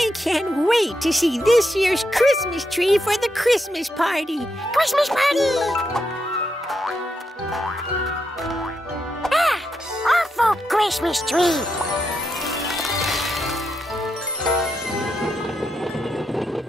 I can't wait to see this year's Christmas tree for the Christmas party. Christmas party! Ah, awful Christmas tree.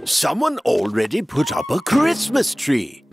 Someone already put up a Christmas tree.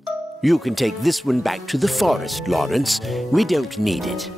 You can take this one back to the forest, Lawrence. We don't need it.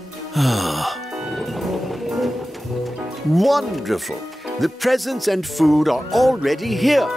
Wonderful. The presents and food are already here.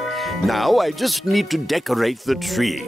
Now I just need to decorate the tree.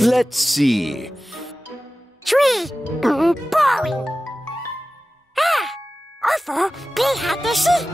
Let's see. Tree. Boring. Ah, awful. Play hide and seek.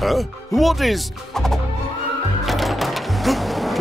Huh? What is...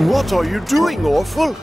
What are you doing, Orphle?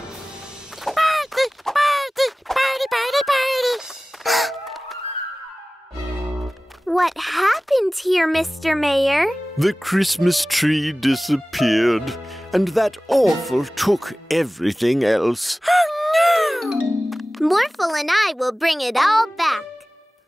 What happened here, Mr. Mayor? The Christmas tree disappeared, and that Orphle took everything else. Oh, no. Morphle and I will bring it all back.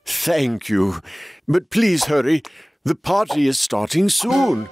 Thank you. But please hurry. The party is starting soon.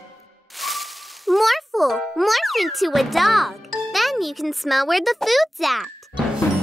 Morphle, morph into a dog. Then you can smell where the food's at.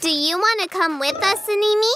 Do you want to come with us, Animi?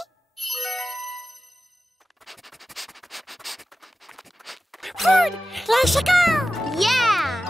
Food, let's go. Yeah!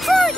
Food.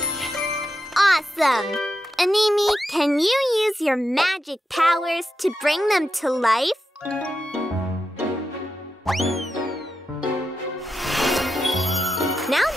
Awesome! Animi, can you use your magic powers to bring them to life?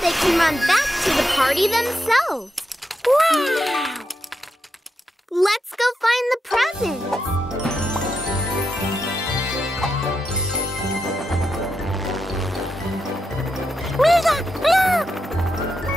They can run back to the party themselves. Wow. Let's go find the presents. Mila, look.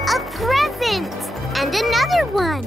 A present! And another one.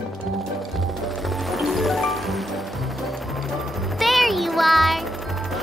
There you are.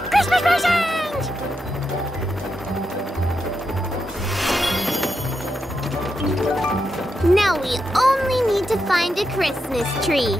Christmas present. Now we only need to find a Christmas tree.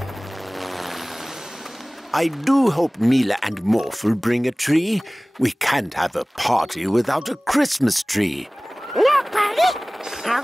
I do hope Mila and Morph will bring a tree. We can't have a party without a Christmas tree. No party. Oh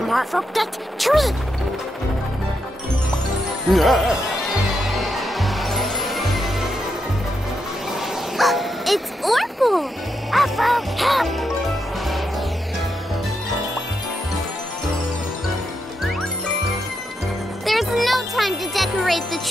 no. More get tree. It's ah!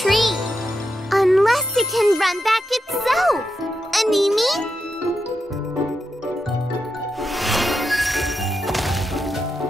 Tree. Unless it can run back itself. Animi?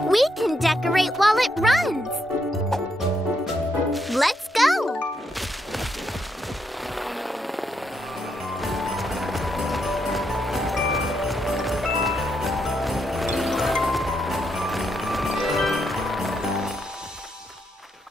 We can decorate while it runs. Let's go.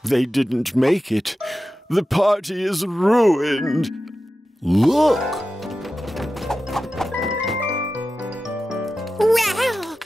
They didn't make it. The party is ruined. Look! Wow.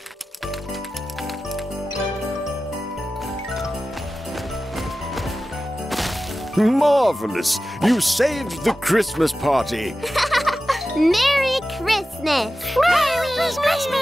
Marvelous! You saved the Christmas party! Merry Christmas! Merry Christmas.